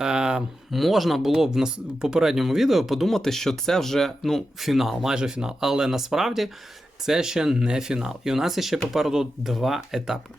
е, можна було б в нас- попередньому відео подумати, що це вже ну, фінал, майже фінал. Але насправді це ще не фінал. І у нас ще попереду два етапи.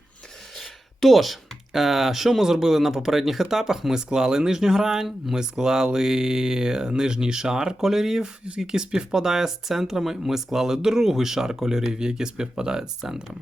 Тож, е, що ми зробили на попередніх етапах? Ми склали нижню грань, ми склали нижній шар кольорів, який співпадає з центрами. Ми склали другий шар кольорів, які співпадають з центрами.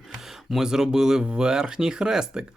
Ми зробили верхній хрестик.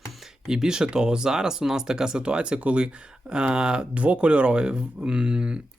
І більше того, зараз у нас така ситуація, коли е, двокольорові,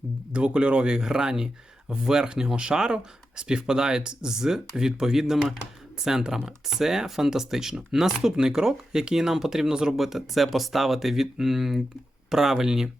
двокольорові грані верхнього шару співпадають з відповідними центрами. Це фантастично. Наступний крок, який нам потрібно зробити, це поставити від, м, правильні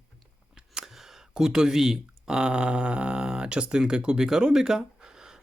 кутові а, частинки кубіка Рубіка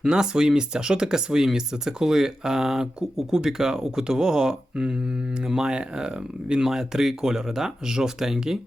на свої місця. Що таке своє місце? Це коли а, у кубіка у кутового м, має, е, він має три кольори: да? жовтенький,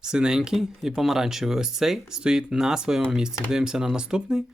синенький і помаранчевий. Ось цей стоїть на своєму місці. Дивимося на наступний.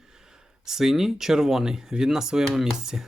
Синій, червоний. Він на своєму місці.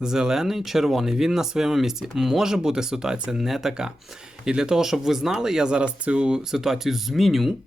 Зелений, червоний, він на своєму місці. Може бути ситуація не така. І для того, щоб ви знали, я зараз цю ситуацію зміню.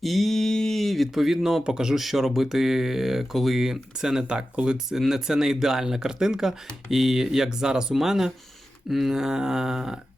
І відповідно покажу, що робити, коли це не так, коли це не, ідеальна картинка. І як зараз у мене е,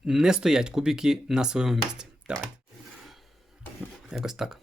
не стоять кубики на своєму місці. Давайте. Якось так.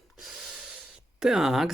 Так.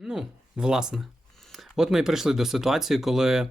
Ну, власне. От ми і прийшли до ситуації, коли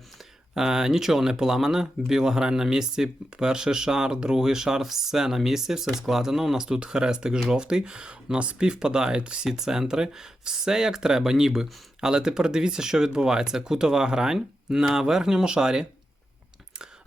е, нічого не поламане, біла грань на місці, перший шар, другий шар, все на місці, все складено. У нас тут хрестик жовтий, у нас співпадають всі центри, все як треба, ніби. Але тепер дивіться, що відбувається. Кутова грань на верхньому шарі.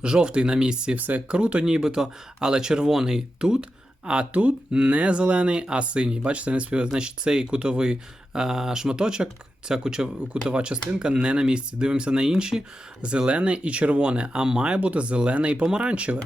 Жовтий на місці, все круто, нібито, але червоний тут, а тут не зелений, а синій. Бачите, не співає. Значить, цей кутовий а, шматочок, ця кутова частинка не на місці. Дивимося на інші: зелене і червоне, а має бути зелене і помаранчеве.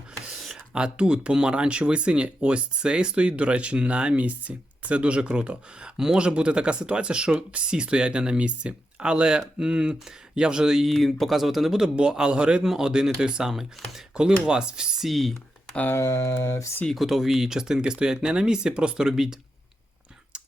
А тут помаранчевий синій. Ось цей стоїть, до речі, на місці. Це дуже круто. Може бути така ситуація, що всі стоять не на місці. Але м, я вже її показувати не буду, бо алгоритм один і той самий. Коли у вас всі, е, всі кутові частинки стоять не на місці, просто робіть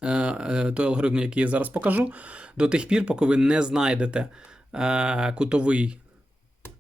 е, е, той алгоритм, який я зараз покажу, до тих пір, поки ви не знайдете е, кутовий.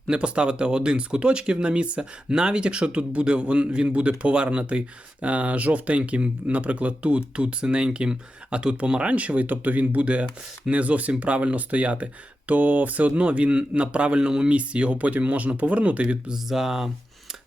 Не поставите один з куточків на місце, навіть якщо тут буде він буде повернутий е, жовтеньким, наприклад, тут, тут синеньким, а тут помаранчевий, тобто він буде не зовсім правильно стояти, то все одно він на правильному місці. Його потім можна повернути від за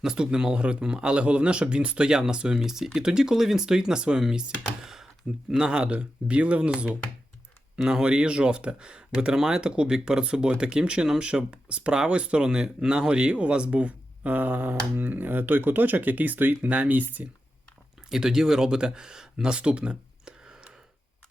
наступним алгоритмом. Але головне, щоб він стояв на своєму місці. І тоді, коли він стоїть на своєму місці, нагадую, біле внизу, на горі жовте. Ви тримаєте кубик перед собою таким чином, щоб з правої сторони на горі у вас був е, той куточок, який стоїть на місці. І тоді ви робите наступне.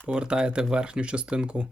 Повертаєте верхню частинку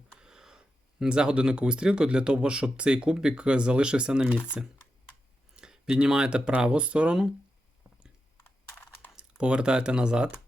за годинникову стрілку для того, щоб цей кубик залишився на місці. Піднімаєте праву сторону, повертаєте назад.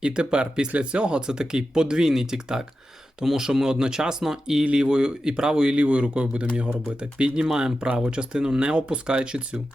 І тепер після цього це такий подвійний тік-так, тому що ми одночасно і лівою, і правою, і лівою рукою будемо його робити. Піднімаємо праву частину, не опускаючи цю.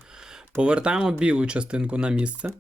Повертаємо білу частинку на місце.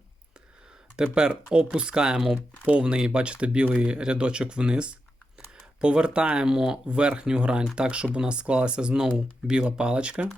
Тепер опускаємо повний, бачите, білий рядочок вниз. Повертаємо верхню грань так, щоб у нас склалася знову біла паличка.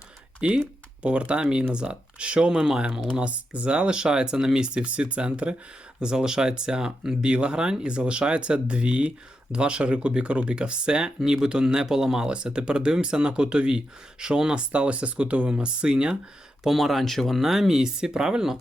І повертаємо її назад. Що ми маємо? У нас залишається на місці всі центри, залишається біла грань і залишається дві, два шари кубіка Рубіка. Все нібито не поламалося. Тепер дивимося на кутові. Що у нас сталося з кутовими? Синя, помаранчева на місці, правильно?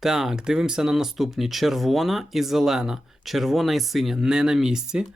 Так, дивимося на наступні: червона і зелена. Червона і синя не на місці.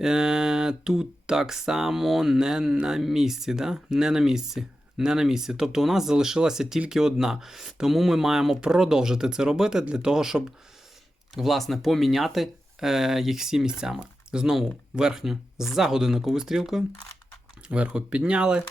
Е, тут так само не на місці, да? Не на місці. Не на місці. Тобто у нас залишилася тільки одна. Тому ми маємо продовжити це робити для того, щоб, власне, поміняти е, їх всі місцями. Знову верхню за годинниковою стрілкою. Верху підняли,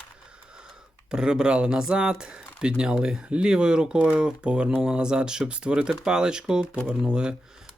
прибрали назад, підняли лівою рукою, повернули назад, щоб створити паличку, повернули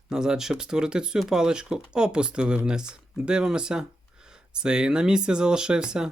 назад, щоб створити цю паличку, опустили вниз. Дивимося. Цей на місці залишився.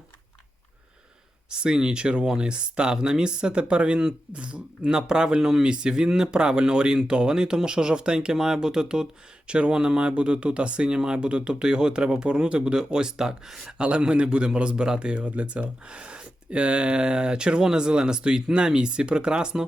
Синій червоний став на місце. Тепер він на правильному місці. Він неправильно орієнтований, тому що жовтеньке має бути тут, червоне має бути тут, а синє має бути. Тобто його треба повернути, буде ось так. Але ми не будемо розбирати його для цього. Е, червоне-зелене стоїть на місці прекрасно.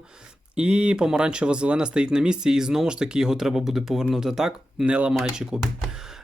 І помаранчево-зелена стоїть на місці, і знову ж таки його треба буде повернути так, не ламаючи кубик.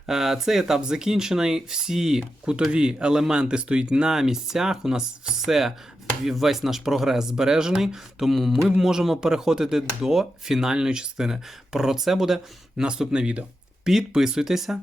Е, Цей етап закінчений. Всі кутові елементи стоять на місцях. У нас все, весь наш прогрес збережений, тому ми можемо переходити до фінальної частини. Про це буде наступне відео. Підписуйтеся.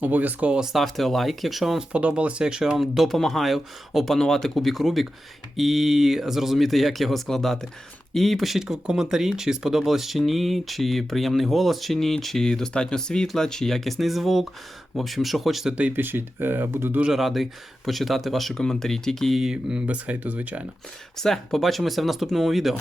Обов'язково ставте лайк, якщо вам сподобалося, якщо я вам допомагаю опанувати кубік Рубік і зрозуміти, як його складати. І пишіть коментарі, чи сподобалось чи ні, чи приємний голос чи ні, чи достатньо світла, чи якісний звук. В общем, що хочете, те й пишіть. Е, Буду дуже радий почитати ваші коментарі, тільки без хейту, звичайно. Все, побачимося в наступному відео.